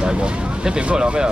百块。你苹果留咩啊？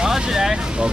好起来。OK。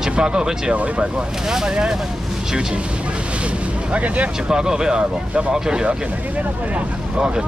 一百个要吃无？一百块。收钱。一百个要来无？要帮我捡起来，捡来。帮我捡。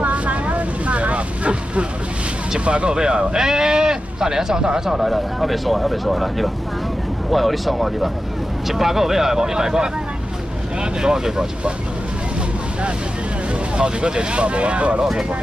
一百个要来无？哎，等下走，等下走，来来来，还袂刷，还袂刷，来去吧。我互你送我去吧。一百个要来无？一百块。帮我捡过一百。头前搁一一百无啊？好啊，攞我捡过。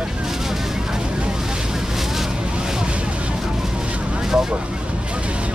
包括，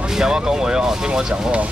听我讲话哦，听我讲话哦。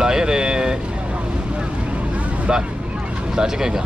来，迄个，来，来这个个。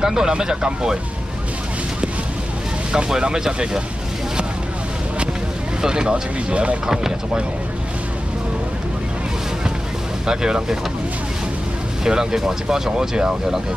干果人要食干贝，干贝人要食起起。昨天把我清理一下，来空伊啊，做歹看。来，叫人去看，叫人去看，一包上好食啊，叫人去。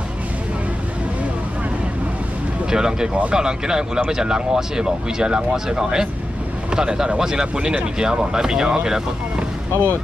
叫人去看，到人今仔有人要食兰花蟹无？规只兰花蟹看，哎，等下等下，我先来分恁的物件无？来物件我起来分。阿伯，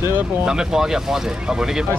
这要搬。咱要搬去啊搬者，阿伯你去搬。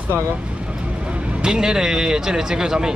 恁迄个这个这叫啥物？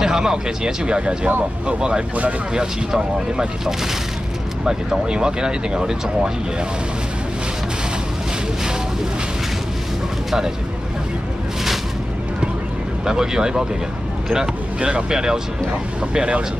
这蛤蟆有摕钱的手举起来一下无？好，我甲恁分啊，恁不要激动哦，恁莫激动，莫激动，因为我今仔一定会互恁足欢喜的哦。等下先。来飞机买一包给个，今仔今仔甲拼了钱吼，甲拼了钱。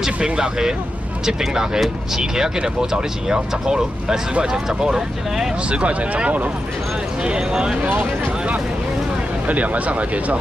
这边六个，这边六个，钱起啊，竟然无走你钱哦，十块咯，来十块钱，十块咯，十块钱，十块咯。那两个上来给账。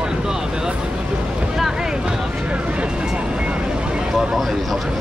我你掏出来，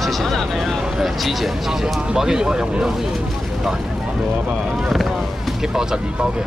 谢谢。哎，几件？几件？包给你我用唔用？来？去包十二包嘅。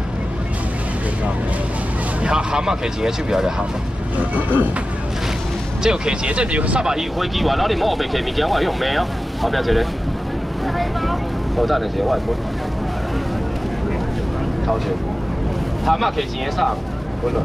蛤蛤蟆摕钱的手表就蛤蟆。这有摕钱，这就三百亿飞机完，然后你莫后边摕物件，我会用咩啊？后边一个。我等阵时我会分。掏钱。蛤蟆摕钱的衫，分落。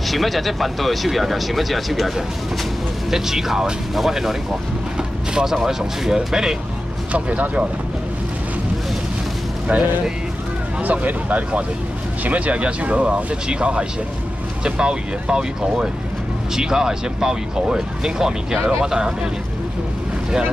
想要食这板刀的手摇个，想要食手摇个，这焗烤的，来我先让恁看。这包上我上手的，美女，送其他就好了。来，送给你，来你看下。想要食野手螺啊，这焗烤海鲜，这鲍鱼的鲍鱼口味，焗烤海鲜鲍鱼口味，恁看物件了，我等下卖你。这样呢？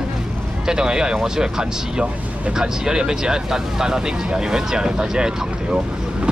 这当然要用我手来看丝哦，来看丝啊！你要食，单单啊顶一下，因为食了大家会烫着。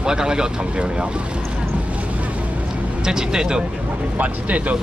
我刚刚叫烫着了。这一块都，办一块都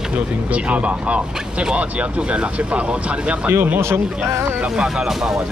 一盒吧，吼。这我一盒做起来六七百块，餐厅办六百加六百偌济。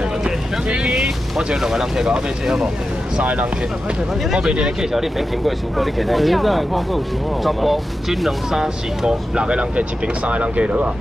我叫两个人客，我买这好无？三个人客，我卖你介绍，你免经过苏哥，你其他。全部斤两三四五，六个人客一瓶，三个人客了啊。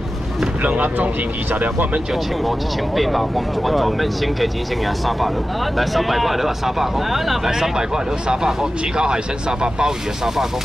两盒总计二十粒，我免招千五，一千八百，我我全免先客钱先赢三百了。来三百块了啊，三百块。来三百块了，三百块。焗烤海鲜三百，鲍鱼啊三百块。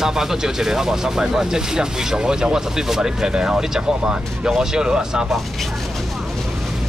三百搁招一个，好无？三百块，这真正非常好食，我绝对无甲你骗的吼！你食看卖，用我小罗啊，三百。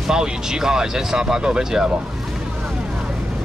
鲍鱼焗烤海鲜三百个，要食无？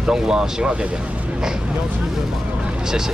拢有啊，想我给给。谢谢。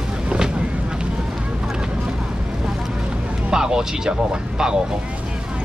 百五起食好嘛，百五块，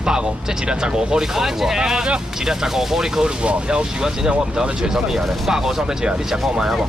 百五，这一粒十五块，你考虑哦？一粒十五块，你考虑哦？要是我真正我唔知要找啥物啊咧，百五啥物食？你食看卖好无？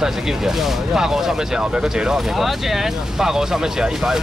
再次叫起来，百五上面吃，后边搁坐落去。百五上面吃一百五，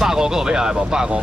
百五个有要来无？八五，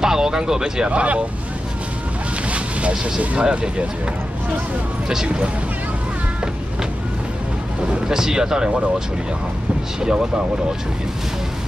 八五敢个有要吃啊？百五，来谢谢，他要给给钱。谢谢。这收着。这四啊，当然我就我处理啊哈。四啊，我当然我就我处理。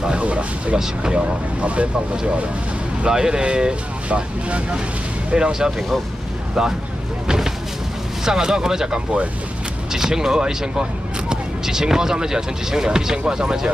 来好啦，这个收掉啊，旁边放着就好了。来，迄个来，那两小品好，来。上下都要讲要食干贝。一千罗啊，一千块，一千块上面只剩一千两，一千块上面只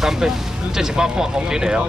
干贝，这一包半公斤的哦，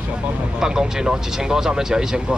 半公斤哦，一千块上面只一千块，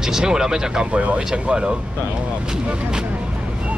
一千有人要食干贝无？一千块罗，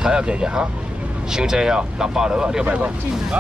睇下几个哈，伤济哦，六百罗啊，六百块，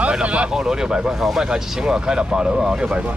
来六百块罗，六百块，好，卖开一千块，开六百罗啊，六百块，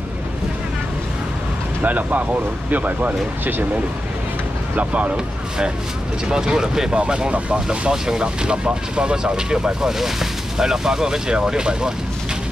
来六百块罗，六百块罗，谢谢美女。六百了，哎，一包最好就八包，卖讲六百，两包千六，六百，一包搁少六百块了。来六百个要吃无？六百块，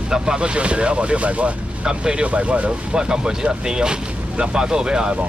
六百个招一个好无？六百块，干贝六百块了，我干贝真正甜哦。六百个有要爱无？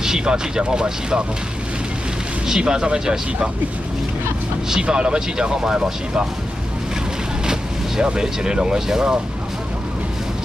四百四只看卖四百块，四百上面吃四百，四百两要试食看卖无？四百。谁啊卖一个龙的谁啊？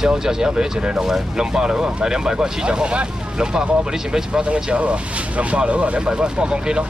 小食谁啊卖一个龙的？两百多啊，来两百块试食看卖。两百块，无你想买一百当去吃好啊？两百多啊，两百块半公斤咯。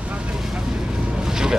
收起，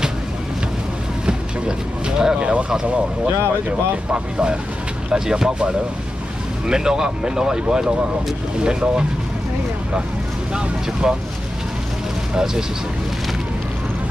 收起。睇下其他我卡通哦，我一百条我百几袋啊，但是又包过来了。唔免攞啊，唔免攞啊，伊无爱攞啊，唔免攞啊。来，一包。啊，谢谢谢。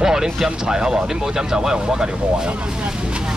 我互恁点菜好不好？恁无点菜，我用我家己画啊。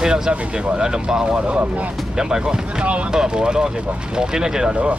你两三片给我，来两百我攞啊无？两百块。好啊，无啊，攞给我，五斤的给来攞啊。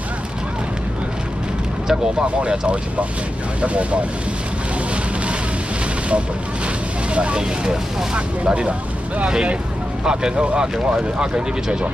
即五百块你就走一包，一五百。包佢，来黑鱼嘅，来呢度，黑鱼，阿健好，阿健我喺度，阿健你去找找。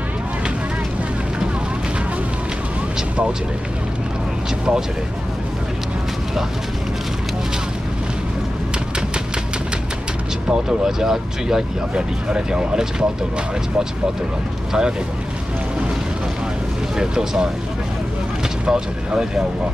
一包一个，一包一个，嗱，包倒落只水啊，以后边离，安尼听我，安尼一包倒落，安尼一包一包倒落，睇下几个，别倒晒，一包一个，安尼听有无？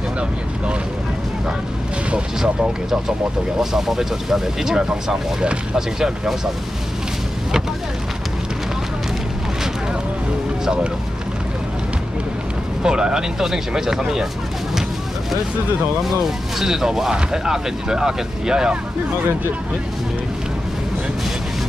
领导面高了。嗱，好，这三包其实做冇倒嘅，我三包要做一间嘅，你一个放三包嘅，啊，剩下唔想收，收去咯。好来，啊，恁桌顶想要食啥物嘢？哎，狮子头刚够，狮子头无啊？迄鸭筋一对，鸭筋底下，这，哎，哎，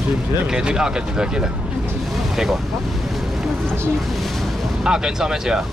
不是不是，加对鸭筋一对进来，听过？鸭筋啥物食啊？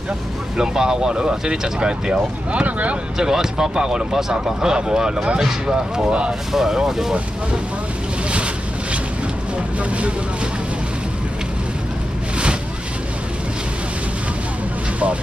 两百外落啊，这你食一家条。啊，两个？这个我一包百五，两包三包，好啊无啊，两个要收啊，无啊，好啊，我给过。一包两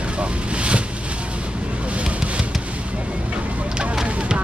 包。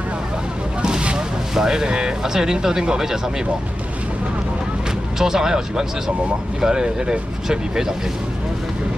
来，那个啊，这恁桌顶个要食啥物无？桌上还有喜欢吃什么吗？你买那个那个脆皮肥肠可以。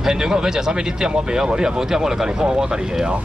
现场我要食啥物？你点我卖啊无？你若无点，我就家己画，我家己下啊。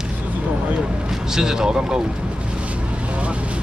狮子头敢够有？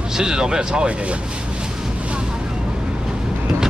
狮子头没有超也可以。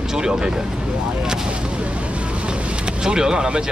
猪柳可以。猪柳敢有人要食？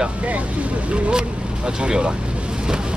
啊，猪柳啦。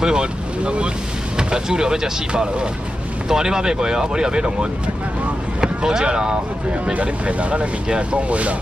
几份？两份。啊，猪柳要食四百了，好啊。大你捌买过啊？无你也买两份。好食啦，袂甲恁骗啦，咱的物件是讲话啦。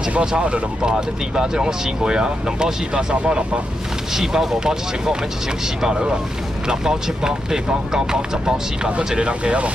一包炒就两包，这猪包这种我生过啊，两包四包，三包六包，四包五包一千块，免一千四百了啊。六包、七包、八包、九包、十包、四百，搁一个人加好无？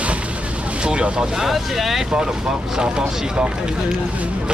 猪料头一包，一包、两包、三包、四包、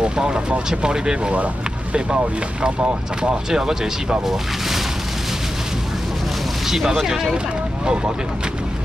五包、六包、七包你买无啊啦？八包你啦，九包啊，十包啊，最后搁一个四百无啊？四百搁招一个，好，无要紧，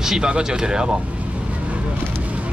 四百搁招一个好无？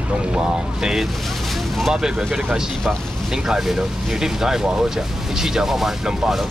拢有啊，第一，唔捌买过叫你开四百，恁开袂落，因为你唔知偌好食，你试食看卖两百落，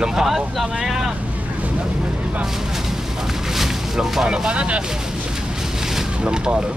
两百块，两个呀？两百落，把那个。两百落，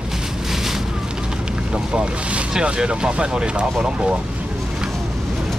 两百落，最后一个两百，拜托你拿，无拢无啊。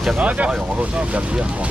咸鱼啊，用好食，咸鱼啊，吼。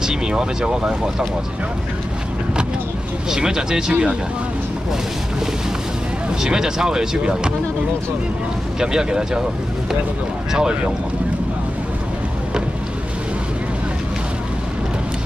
煮面我要食，我甲你看送偌济。想要食这个手摇起来，想要食炒的手摇起来，咸鱼，给他吃好，炒的用看。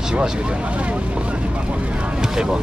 想啊想着，可无？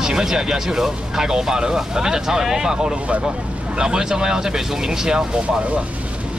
想要食野手螺，开五百螺啊！若要食炒的五百块到五百块，若买总个这袂输名车五百螺啊！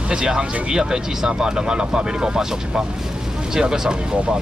这一个行情伊啊加至三百，两啊六百，卖你五百俗一百，只后搁送你五百螺。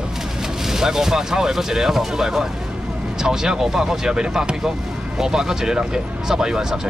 来五百炒的搁一个好无？五百块。炒声五百块，一个卖你百几块，五百搁一个人价，三百一万十出去。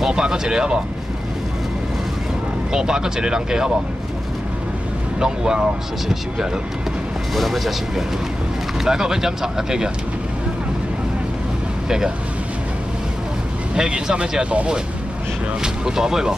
五百搁一个好无？五百搁一个人价好无？拢有啊吼，谢谢收起来了，无人要食收起来了。来，搁要点菜啊，客个，客个。虾仁上面食大尾，有大尾无？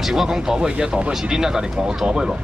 毋是我讲大尾，伊个大尾是恁仔家己看有大尾无？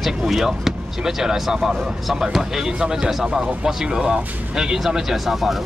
这贵哦。想要食来三百了，三百块。虾仁上面食三百块，我收了啊。虾仁上面食三百了，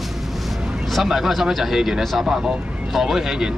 三百块上面食虾仁的三百块，大尾虾仁。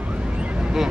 嗯，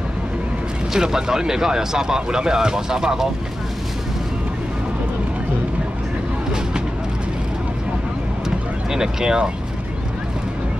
这个饭头你卖到也三百，有人要爱无？三百块。恁会惊哦？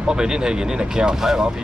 我卖恁虾仁，恁会惊哦？睇下我屁。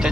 这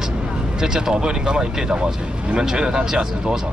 这只大尾，恁感觉伊价值偌济？你们觉得它价值多少？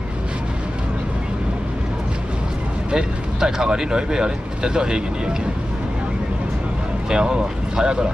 哎，带壳啊，恁落去买啊，恁等到下年你会记。听好无？睇下过来。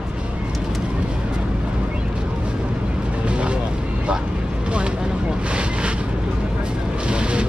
来，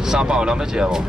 三百有人要食无？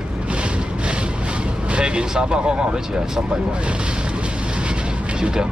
黑银三百块，看有要食的，三百块。收掉，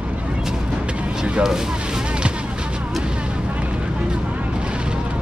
收掉落去。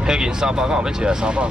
黑银三百，看有要食的，三百块。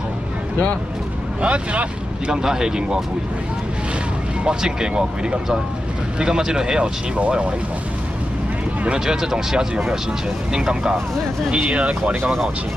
对啊，啊，进来。你敢知黑银偌贵？我正价偌贵，你敢知？你感觉这个虾有青无？我用恁看。你们觉得这种虾子有没有新鲜？恁感觉？以前来看，你感觉敢有青？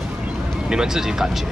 你们自己感觉。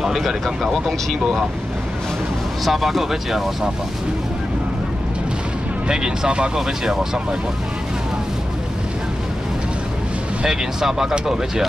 好，恁家己感觉。我讲青无效。三百个要食无三百？黑银三百个要食无三百块？黑银三百敢个有要食？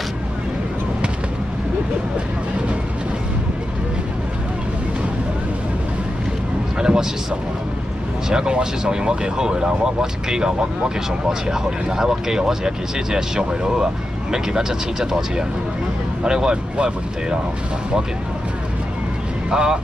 安尼我失送啊！是啊，讲我失送，因为我加好的人，我我是假个，我我加上大车互恁啦，啊我假个，我是啊其实一个俗的就好啊，毋免骑到遮青遮大车啊。安尼我我的问题啦吼，啊，我紧。啊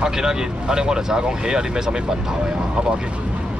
啊，今仔日安尼我就知影讲虾啊，恁要啥物办头的啊，啊无要紧，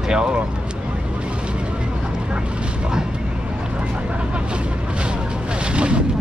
听好啊。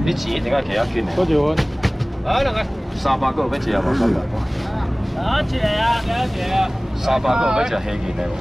你钱一定要摕啊紧的，多少分？啊，两个。三百个有要食无？三百块。啊，一个啊，两个啊。三百个有要食黑银的无？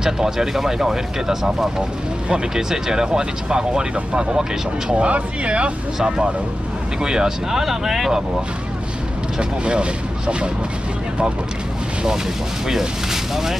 遮大只你感觉伊敢有迄个价值三百块？我咪加细只咧，我你一百块，我你两百块，我加上粗啊。三百了。你几个啊是？啊，两个。好啊无啊？全部没有了，三百块，包括，多？几个？两个。来。